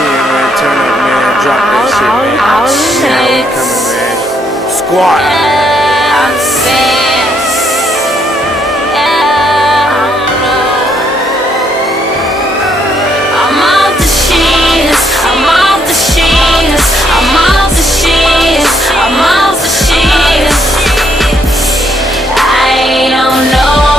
spin, man. Turn up, man. Drop that shit, man. You know how we coming, man. Squad.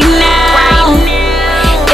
Right now.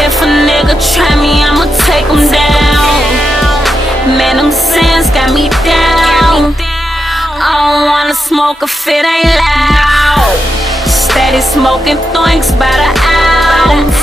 If a nigga try me, I'ma take him down. Man, them sins got me down. I don't wanna smoke if it ain't loud. Steady smoking things by the ounce.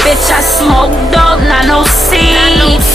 Bitch, I smoke dope, not no seeds.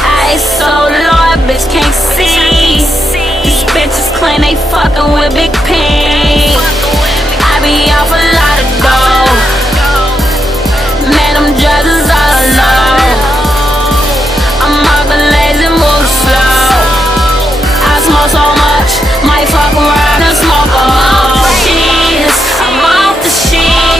I so low, bitch can't see. These bitches claim they fucking with Big Pink.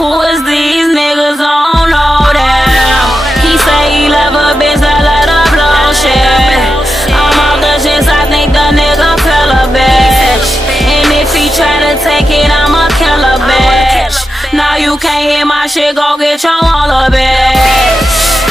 Who is these niggas on all that? He say he love a bitch that blow shit. I'm off the I think the nigga a bitch. And if he try to take it, I'ma kill a bitch. Now you can't my shit, go get your wallet bitch.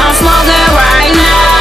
I'm smoking right now.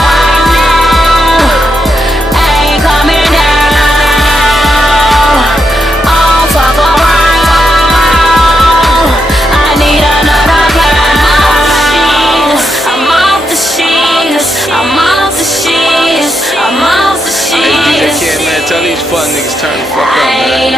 fuck niggas, turn the fuck up, man.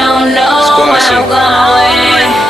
Let's.